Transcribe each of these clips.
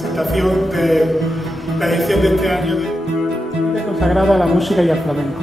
presentación de la edición de este año de... consagrada a la música y al flamenco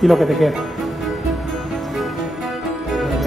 y lo que te queda.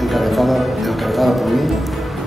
Encabezada, encabezada por mí,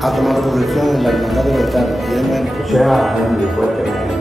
ha tomado posición en la hermandad de los Estados y en el... Ya, muy fuerte, me. ¿eh?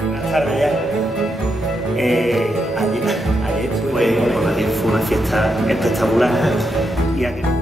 Buenas tardes ya. Eh, ayer, ayer, fue, fue una fiesta espectacular y aquel...